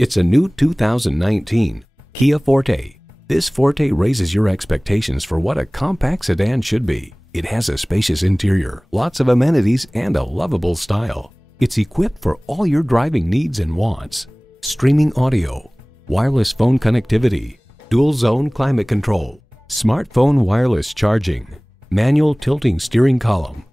It's a new 2019 Kia Forte. This Forte raises your expectations for what a compact sedan should be. It has a spacious interior, lots of amenities, and a lovable style. It's equipped for all your driving needs and wants. Streaming audio, wireless phone connectivity, dual zone climate control, smartphone wireless charging, manual tilting steering column,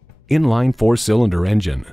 inline four-cylinder engine,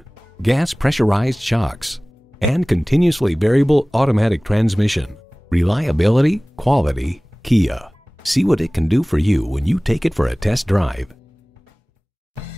gas pressurized shocks, and continuously variable automatic transmission. Reliability, quality, Kia. See what it can do for you when you take it for a test drive.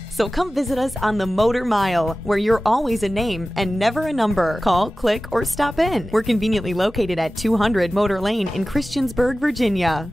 So come visit us on the Motor Mile, where you're always a name and never a number. Call, click, or stop in. We're conveniently located at 200 Motor Lane in Christiansburg, Virginia.